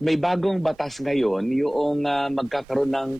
may bagong batas ngayon yung ah, magkakaroon ng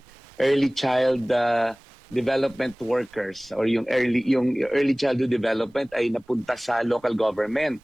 early child ah, development workers or yung early yung early childhood development ay napunta sa local government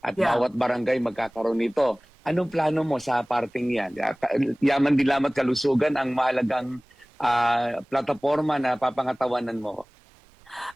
at Yeah. bawat barangay magkakaroon nito. Anong plano mo sa parting yan? Ah, Yaman Dilamat Kalusugan ang mahalagang ah, plataforma na papangatawanan mo.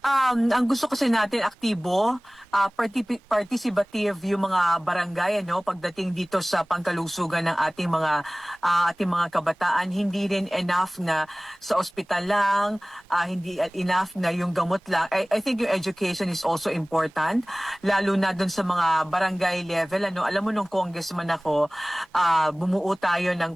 Um, ang gusto kasi natin aktibo, ah, parti- participative yung mga barangay ano pagdating dito sa pangkalusugan ng ating mga ah, ating mga kabataan hindi rin enough na sa ospital lang, ah, hindi enough na yung gamot lang. I, I think yung education is also important lalo na dun sa mga barangay level ano. Alam mo nung congressman ako, ah, bumuo tayo ng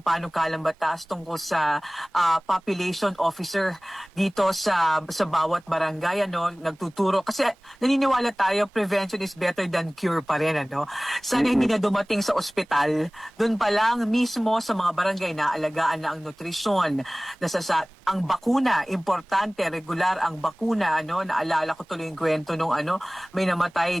panukalang batas tungkol sa ah, population officer dito sa sa bawat barangay ano nagtuturo. Kasi naniniwala tayo prevention is better than cure pa rin ano? Sana hindi na dumating sa ospital. Doon pa lang mismo sa mga barangay na alagaan na ang nutrisyon. Nasasa ang bakuna importante regular ang bakuna ano? Naalala ko tuloy yung kwento nung ano may namatay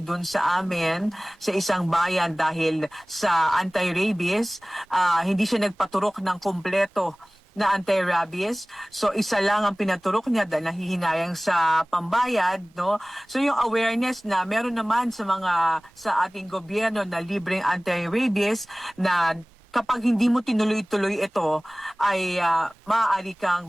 doon sa amin sa isang bayan dahil sa anti-rabies. Ah, hindi siya nagpaturok ng kompleto na anti-rabies. So isa lang ang pinaturok niya dahil nahihinayang sa pambayad, no? So yung awareness na meron naman sa mga sa ating gobyerno na libreng anti-rabies na kapag hindi mo tinuloy-tuloy ito ay ah, maaari kang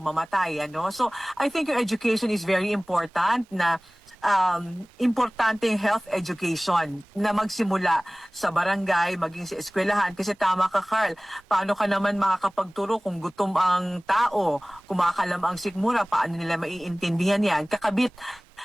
mamatay, ano? So I think your education is very important na um, importante yung health education na magsimula sa barangay, maging sa eskwelahan. Kasi tama ka, Carl, paano ka naman makakapagturo kung gutom ang tao, kumakalam ang sikmura, paano nila maiintindihan yan? Kakabit,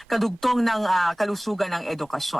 kadugtong ng ah, kalusugan ng edukasyon.